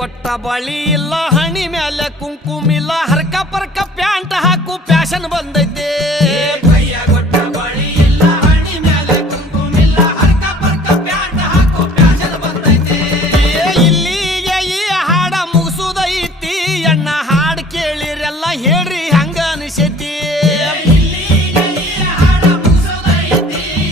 ಗೊಟ್ಟ ಬಳಿ ಇಲ್ಲ ಹಣಿ ಮ್ಯಾಲೆ ಕುಂಕುಮಿಲ್ಲ ಹರ್ಕ ಪರ್ಕ ಪ್ಯಾಂಟ್ ಹಾಕು ಫ್ಯಾಷನ್ ಬಂದೈತಿ.